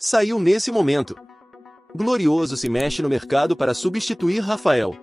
Saiu nesse momento. Glorioso se mexe no mercado para substituir Rafael.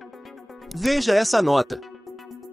Veja essa nota.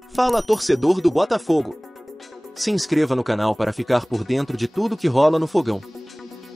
Fala torcedor do Botafogo. Se inscreva no canal para ficar por dentro de tudo que rola no fogão.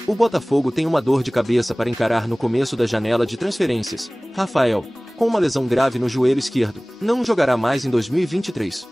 O Botafogo tem uma dor de cabeça para encarar no começo da janela de transferências. Rafael, com uma lesão grave no joelho esquerdo, não jogará mais em 2023.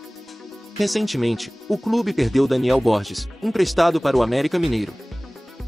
Recentemente, o clube perdeu Daniel Borges, emprestado para o América Mineiro.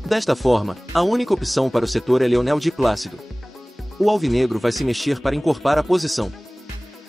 Desta forma, a única opção para o setor é Leonel de Plácido. O alvinegro vai se mexer para encorpar a posição.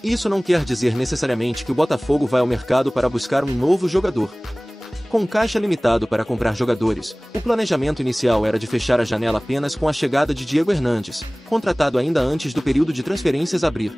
Isso não quer dizer necessariamente que o Botafogo vai ao mercado para buscar um novo jogador. Com caixa limitado para comprar jogadores, o planejamento inicial era de fechar a janela apenas com a chegada de Diego Hernandes, contratado ainda antes do período de transferências abrir.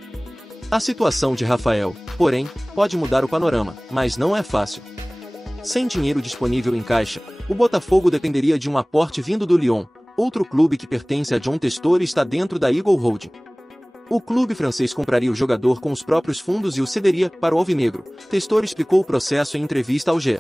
A situação de Rafael, porém, pode mudar o panorama, mas não é fácil. Sem dinheiro disponível em caixa, o Botafogo dependeria de um aporte vindo do Lyon, outro clube que pertence a John Testor e está dentro da Eagle Holding. O clube francês compraria o jogador com os próprios fundos e o cederia para o Alvinegro. Testor explicou o processo em entrevista ao GE.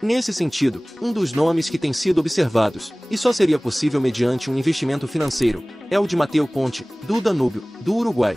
Nesse sentido, um dos nomes que tem sido observados, e só seria possível mediante um investimento financeiro, é o de Mateu Ponte, do Danúbio, do Uruguai.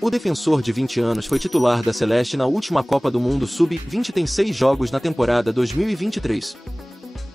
O defensor de 20 anos foi titular da Celeste na última Copa do Mundo Sub-20 tem seis jogos na temporada 2023.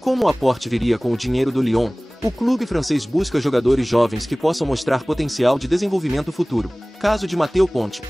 Como o aporte viria com o dinheiro do Lyon, o clube francês busca jogadores jovens que possam mostrar potencial de desenvolvimento futuro, caso de Mateu Ponte,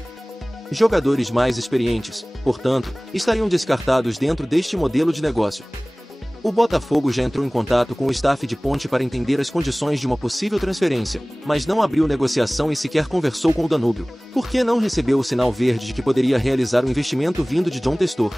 Jogadores mais experientes, portanto, estariam descartados dentro deste modelo de negócio. O Botafogo já entrou em contato com o staff de Ponte para entender as condições de uma possível transferência, mas não abriu negociação e sequer conversou com o Danúbio, porque não recebeu o sinal verde de que poderia realizar o investimento vindo de John Testor.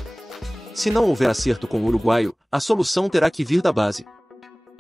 Se não houver acerto com o uruguaio, a solução terá que vir da base.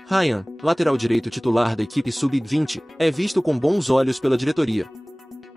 Ryan, lateral direito titular da equipe sub-20, é visto com bons olhos pela diretoria.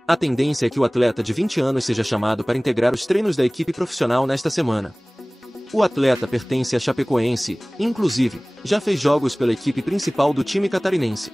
A tendência é que o atleta de 20 anos seja chamado para integrar os treinos da equipe profissional nesta semana. O atleta pertence à Chapecoense, inclusive, já fez jogos pela equipe principal do time catarinense.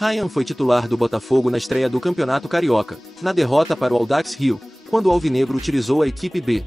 Ryan foi titular do Botafogo na estreia do Campeonato Carioca, na derrota para o Audax Rio, quando o Alvinegro utilizou a equipe B.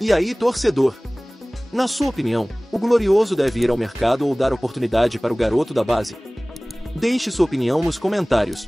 E aí, torcedor? Na sua opinião, o Glorioso deve ir ao mercado ou dar oportunidade para o garoto da base? Deixe sua opinião nos comentários.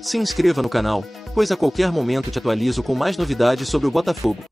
Se inscreva no canal, pois a qualquer momento te atualizo com mais novidades sobre o Botafogo.